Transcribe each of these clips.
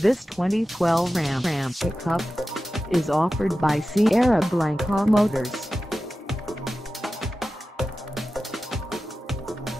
This 2012 Ram Ram pickup is offered by Sierra Blanca Motors.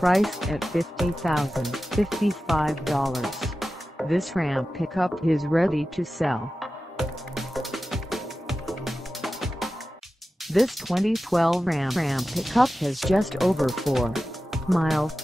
Priced at $50,055, this Ram pickup is ready to sell. This 2012 Ram Ram pickup has just over 4 miles.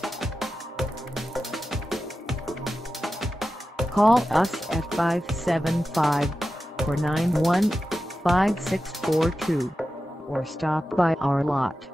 Call us at 575-491-5642 or stop by our lot.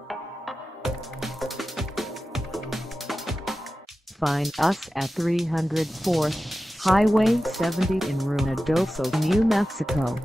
Find us at 304th Highway 70 in Ruidoso, New Mexico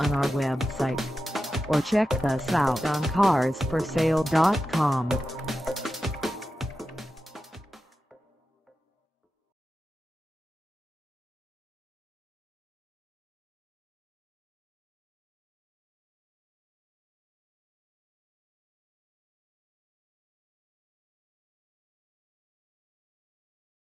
on our website or check us out on carsforsale.com.